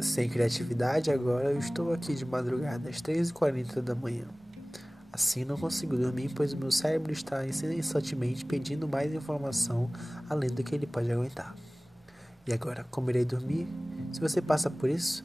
sem criatividade agora, eu estou aqui de madrugada às 3h40 da manhã. Assim não consigo dormir, pois o meu cérebro está incessantemente pedindo mais informação além do que ele pode aguentar. E agora, como irei dormir? Se você passa por isso,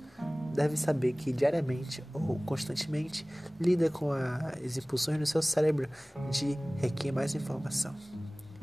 deve saber que diariamente ou constantemente lida com as impulsões do seu cérebro de requer mais informação.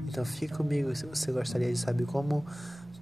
Então fique comigo se você gostaria de saber como,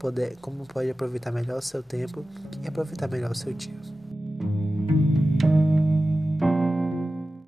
poder, como pode aproveitar melhor o seu tempo e aproveitar melhor o seu dia.